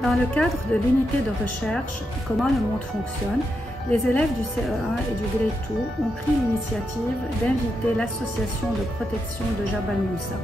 de l'unité de recherche Comment le monde fonctionne, les élèves du CE1 et du Grade 2 ont pris l'initiative d'inviter l'association de protection de Jabal Moussa.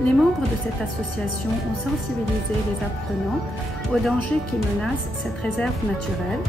Les membres de cette association ont sensibilisé les apprenants aux dangers qui menacent cette réserve naturelle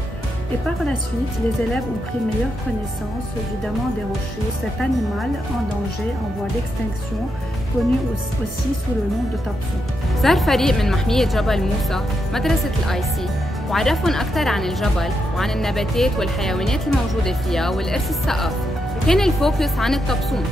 et par la suite, les élèves ont pris meilleure connaissance du diamant des rochers, cet animal en danger en voie d'extinction connu aussi sous le nom de tabsoun. زار فريق من محمية جبل موسى مدرسة ال IC وعرفهم أكثر عن الجبل وعن النباتات والحيوانات الموجودة فيها والإرث الثقافي وكان ال focus عن الطبسون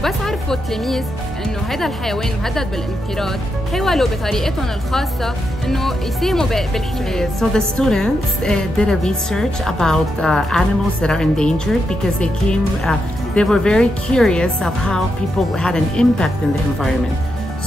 وبس عرفوا التلاميذ انه هذا الحيوان مهدد بالانقراض حاولوا بطريقتهم الخاصة انه يساهموا بالحماية. So the students uh, did a research about uh, animals that are endangered because they came, uh, they were very curious of how people had an impact in the environment.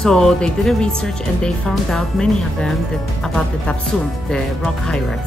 So they did a research and they found out many of them that, about the tapsum, the rock hyrax,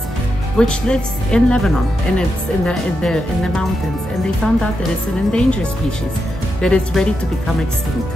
which lives in Lebanon and it's in the in the in the mountains. And they found out that it's an endangered species that is ready to become extinct.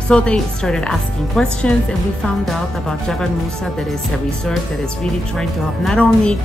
So they started asking questions and we found out about Jabal Musa that is a reserve that is really trying to help not only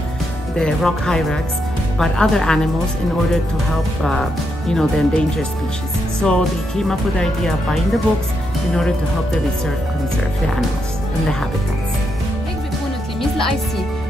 the rock hyrax but other animals in order to help uh, you know the endangered species. So they came up with the idea of buying the books in order to help the reserve conserve the animals and the habitats.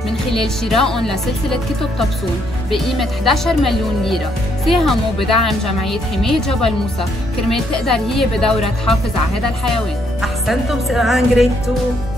من خلال شرائهم لسلسلة كتب طبسون بقيمة 11 مليون ليرة. ساهموا بدعم جمعية حماية جبل موسى. كرمال تقدر هي بدورها تحافظ على هذا الحيوان. أحسنتم سؤال جريد 2